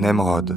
Nemrod.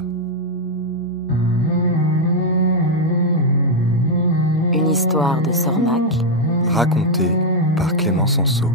Une histoire de Sornac. Racontée par Clément Sanso.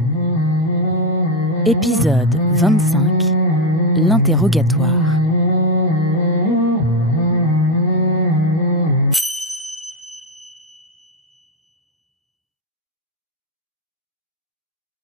Épisode 25. L'interrogatoire.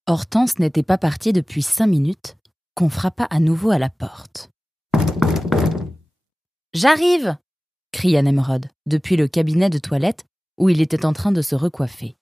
Hortense n'était pas partie depuis cinq minutes qu'on frappa à nouveau à la porte. J'arrive cria Nemrod depuis le cabinet de toilette où il était en train de se recoiffer.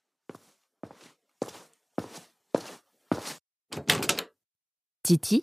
Titi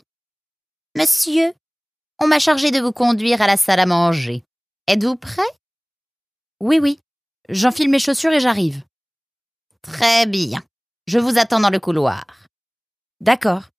Monsieur, on m'a chargé de vous conduire à la salle à manger. Êtes-vous prêt? Oui, oui. J'enfile mes chaussures et j'arrive. Très bien. Je vous attends dans le couloir. D'accord.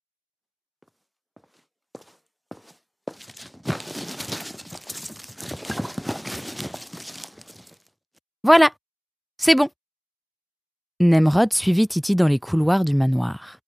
Voilà, c'est bon. Nemrod suivit Titi dans les couloirs du manoir.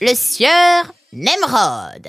Le sieur Nemrod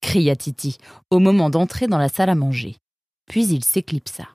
cria Titi au moment d'entrer dans la salle à manger. Puis il s'éclipsa.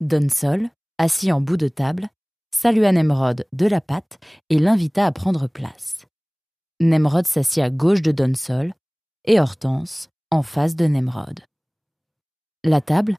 Donsol, assis en bout de table, salua Nemrod de la patte et l'invita à prendre place. Nemrod s'assit à gauche de Donsol et Hortense en face de Nemrod. La table,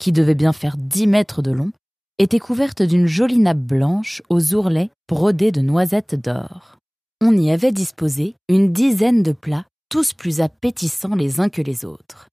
qui devait bien faire dix mètres de long, était couverte d'une jolie nappe blanche aux ourlets brodés de noisettes d'or. On y avait disposé une dizaine de plats, tous plus appétissants les uns que les autres.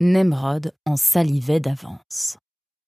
Nemrod en salivait d'avance.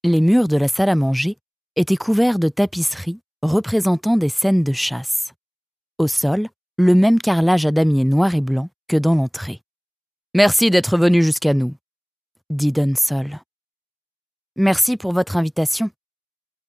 Les murs de la salle à manger étaient couverts de tapisseries représentant des scènes de chasse. Au sol, le même carrelage à damier noir et blanc que dans l'entrée. Merci d'être venu jusqu'à nous, dit Dunsol. Merci pour votre invitation,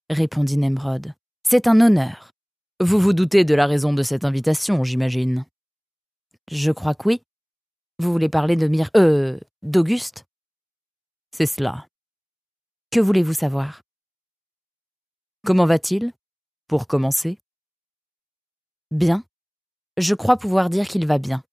répondit Nemrod. C'est un honneur. Vous vous doutez de la raison de cette invitation, j'imagine. Je crois que oui. Vous voulez parler de Mir. Euh. d'Auguste? C'est cela. Que voulez-vous savoir? Comment va-t-il? Pour commencer? Bien. Je crois pouvoir dire qu'il va bien.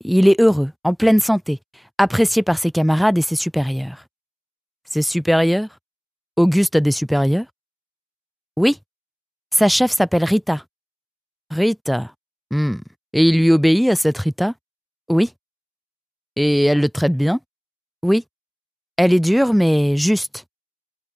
Il est heureux, en pleine santé, apprécié par ses camarades et ses supérieurs. Ses supérieurs? Auguste a des supérieurs? Oui. Sa chef s'appelle Rita. Rita? Hmm. Et il lui obéit à cette Rita? Oui. Et elle le traite bien? Oui. Elle est dure, mais juste.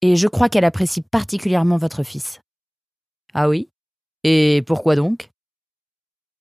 Et je crois qu'elle apprécie particulièrement votre fils. Ah oui? Et pourquoi donc?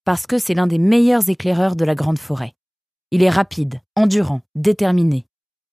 Parce que c'est l'un des meilleurs éclaireurs de la grande forêt. Il est rapide, endurant, déterminé.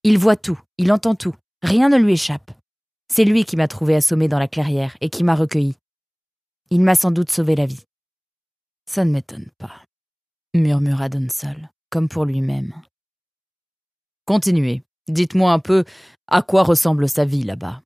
Il voit tout, il entend tout, rien ne lui échappe. C'est lui qui m'a trouvé assommé dans la clairière et qui m'a recueilli. Il m'a sans doute sauvé la vie. Ça ne m'étonne pas, murmura Donsol, comme pour lui-même. Continuez, dites-moi un peu à quoi ressemble sa vie là-bas?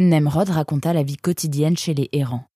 Nemrod raconta la vie quotidienne chez les errants,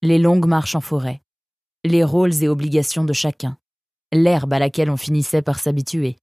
les longues marches en forêt, les rôles et obligations de chacun, l'herbe à laquelle on finissait par s'habituer,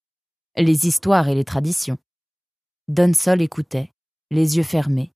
les histoires et les traditions. Donsol écoutait, les yeux fermés,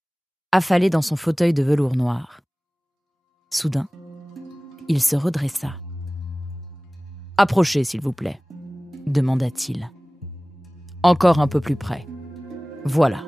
affalé dans son fauteuil de velours noir. Soudain, il se redressa. Approchez, s'il vous plaît, demanda-t-il. Encore un peu plus près. Voilà.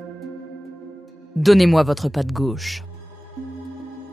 Donnez-moi votre patte gauche.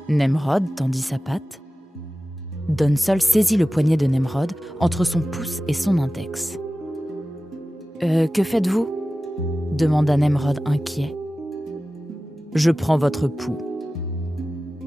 Nemrod tendit sa patte, Donsol saisit le poignet de Nemrod entre son pouce et son index. Euh, que faites-vous? demanda Nemrod inquiet. Je prends votre pouls.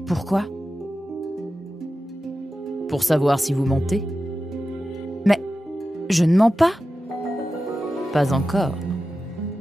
Pourquoi? Pour savoir si vous mentez. Mais je ne mens pas. Pas encore,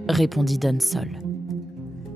répondit Dunsol.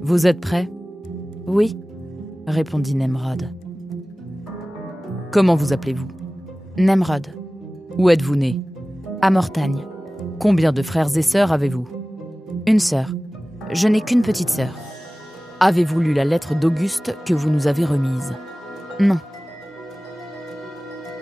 Vous êtes prêt? Oui, répondit Nemrod. Comment vous appelez-vous? Nemrod. Où êtes-vous né? À Mortagne. Combien de frères et sœurs avez-vous? Une sœur. Je n'ai qu'une petite sœur. Avez-vous lu la lettre d'Auguste que vous nous avez remise? Non.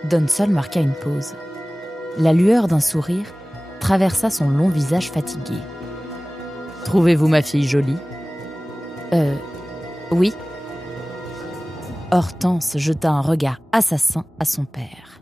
Donsol marqua une pause. La lueur d'un sourire traversa son long visage fatigué. Trouvez-vous ma fille jolie? Euh. Oui, Hortense jeta un regard assassin à son père.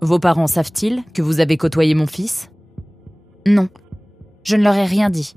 Vos parents savent-ils que vous avez côtoyé mon fils? Non, je ne leur ai rien dit.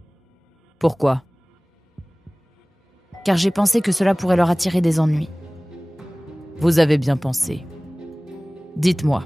Pourquoi? Car j'ai pensé que cela pourrait leur attirer des ennuis. Vous avez bien pensé. Dites-moi,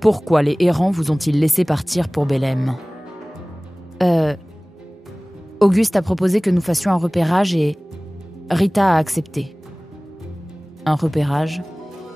pourquoi les errants vous ont-ils laissé partir pour Bélem Euh. Auguste a proposé que nous fassions un repérage et Rita a accepté. Un repérage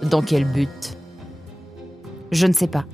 Dans quel but Je ne sais pas.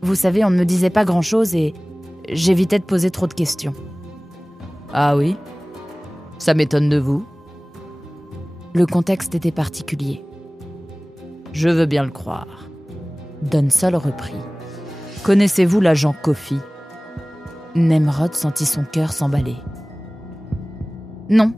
Vous savez, on ne me disait pas grand-chose et j'évitais de poser trop de questions. Ah oui? Ça m'étonne de vous Le contexte était particulier. Je veux bien le croire. Dunsol reprit. Connaissez-vous l'agent Kofi? Nemrod sentit son cœur s'emballer. Non,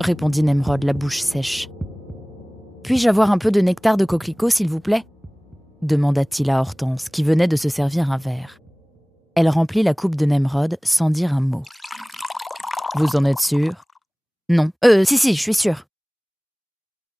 répondit Nemrod, la bouche sèche. Puis-je avoir un peu de nectar de coquelicot, s'il vous plaît demanda-t-il à Hortense, qui venait de se servir un verre. Elle remplit la coupe de Nemrod sans dire un mot. Vous en êtes sûr? Non. Euh, si, si, je suis sûre.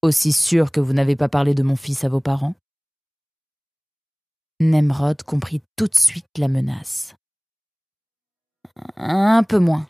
Aussi sûr que vous n'avez pas parlé de mon fils à vos parents? Nemrod comprit tout de suite la menace. Un peu moins.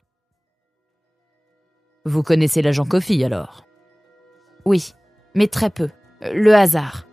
Vous connaissez l'agent Kofi alors? Oui, mais très peu. Le hasard.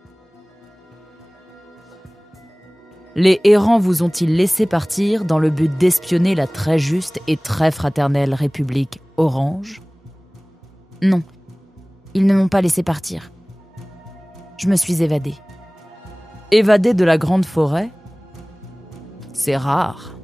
Les errants vous ont-ils laissé partir dans le but d'espionner la très juste et très fraternelle République Orange? Non, ils ne m'ont pas laissé partir. Je me suis évadée. Évadée de la grande forêt? C'est rare.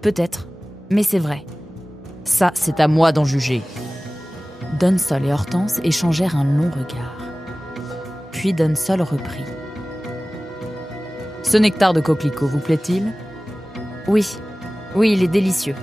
Peut-être, mais c'est vrai. Ça, c'est à moi d'en juger. Dunsol et Hortense échangèrent un long regard. Puis Dunsol reprit. Ce nectar de coquelicot vous plaît-il? Oui, oui, il est délicieux.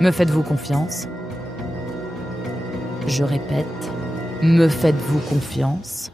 Me faites-vous confiance? Je répète, me faites-vous confiance?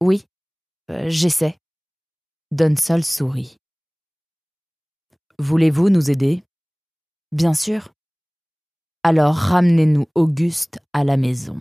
Oui, euh, j'essaie. Dunsol sourit. Voulez-vous nous aider? Bien sûr. Alors ramenez-nous Auguste à la maison.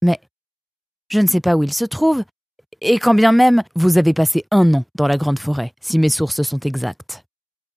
Mais je ne sais pas où il se trouve, et quand bien même vous avez passé un an dans la grande forêt, si mes sources sont exactes.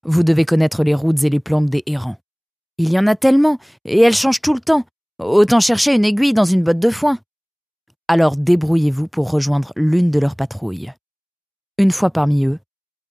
Vous devez connaître les routes et les planques des errants. Il y en a tellement, et elles changent tout le temps. Autant chercher une aiguille dans une botte de foin. Alors débrouillez-vous pour rejoindre l'une de leurs patrouilles. Une fois parmi eux,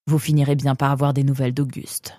vous finirez bien par avoir des nouvelles d'Auguste.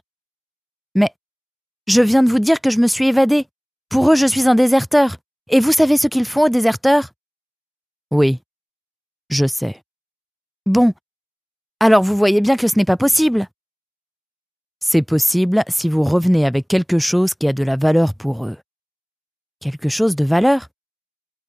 Je viens de vous dire que je me suis évadée. Pour eux, je suis un déserteur. Et vous savez ce qu'ils font aux déserteurs? Oui, je sais. Bon. Alors vous voyez bien que ce n'est pas possible. C'est possible si vous revenez avec quelque chose qui a de la valeur pour eux. Quelque chose de valeur?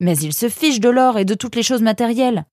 Mais ils se fichent de l'or et de toutes les choses matérielles.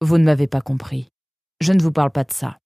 Vous ne m'avez pas compris. Je ne vous parle pas de ça.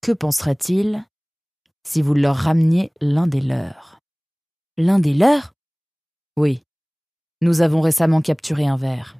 Que penseraient-ils si vous leur rameniez l'un des leurs L'un des leurs? Oui. Nous avons récemment capturé un verre.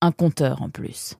Un compteur en plus.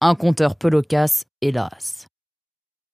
Un compteur peu loquace, hélas.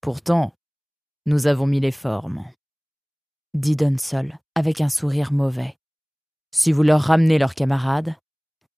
Pourtant, nous avons mis les formes. Dit Dunsol, avec un sourire mauvais. Si vous leur ramenez leurs camarades,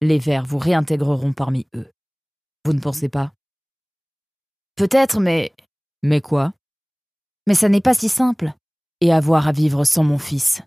les vers vous réintégreront parmi eux. Vous ne pensez pas? Peut-être, mais. Mais quoi? Mais ça n'est pas si simple. Et avoir à vivre sans mon fils.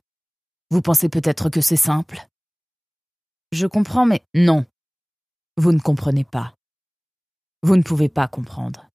Vous pensez peut-être que c'est simple? Je comprends, mais. Non. Vous ne comprenez pas. Vous ne pouvez pas comprendre.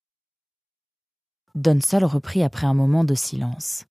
Dunsol reprit après un moment de silence.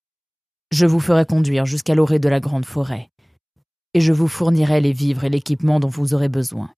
Je vous ferai conduire jusqu'à l'orée de la grande forêt, et je vous fournirai les vivres et l'équipement dont vous aurez besoin.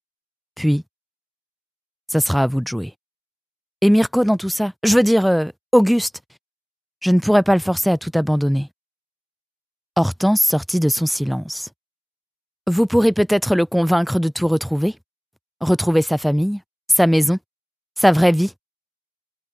Puis, ça sera à vous de jouer. Et Mirko dans tout ça? Je veux dire, euh, Auguste. Je ne pourrais pas le forcer à tout abandonner. Hortense sortit de son silence. Vous pourrez peut-être le convaincre de tout retrouver Retrouver sa famille, sa maison, sa vraie vie.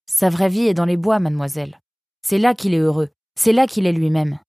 Sa vraie vie est dans les bois, mademoiselle. C'est là qu'il est heureux, c'est là qu'il est lui-même.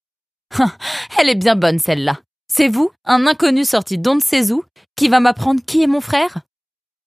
Elle est bien bonne, celle-là. C'est vous, un inconnu sorti d'on ne sait où, qui va m'apprendre qui est mon frère?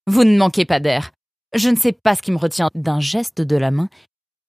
Vous ne manquez pas d'air. Je ne sais pas ce qui me retient. D'un geste de la main,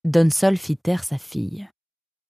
Donsol fit taire sa fille.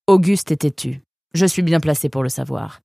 Auguste était têtu. Je suis bien placé pour le savoir.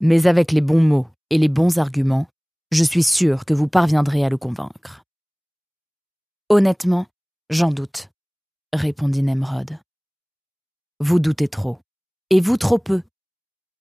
Mais avec les bons mots et les bons arguments, je suis sûr que vous parviendrez à le convaincre. Honnêtement, j'en doute, répondit Nemrod. Vous doutez trop. Et vous trop peu.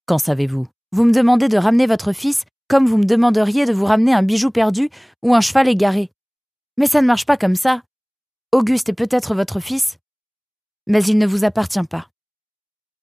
Qu'en savez-vous? Vous me demandez de ramener votre fils comme vous me demanderiez de vous ramener un bijou perdu ou un cheval égaré. Mais ça ne marche pas comme ça. Auguste est peut-être votre fils, mais il ne vous appartient pas.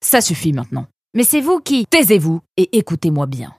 Ça suffit maintenant. Mais c'est vous qui... Taisez-vous et écoutez-moi bien.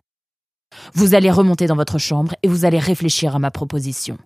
Vous allez remonter dans votre chambre et vous allez réfléchir à ma proposition.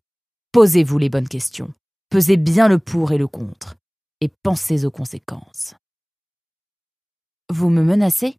Posez-vous les bonnes questions. Pesez bien le pour et le contre. Et pensez aux conséquences. Vous me menacez?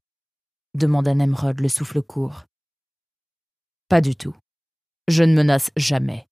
demanda Nemrod le souffle court. Pas du tout. Je ne menace jamais,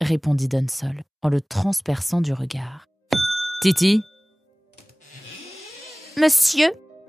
répondit Dunsol en le transperçant du regard. Titi? Monsieur?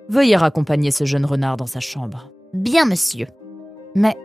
Veuillez raccompagner ce jeune renard dans sa chambre. Bien, monsieur. Mais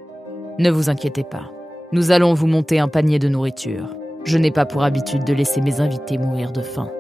ne vous inquiétez pas. Nous allons vous monter un panier de nourriture. Je n'ai pas pour habitude de laisser mes invités mourir de faim.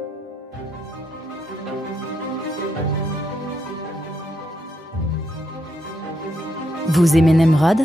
Vous aimez Nemrod?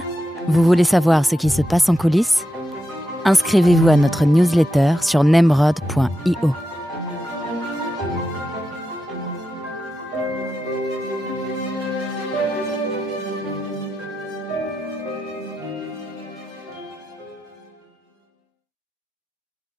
Vous voulez savoir ce qui se passe en coulisses? Inscrivez-vous à notre newsletter sur nemrod.io.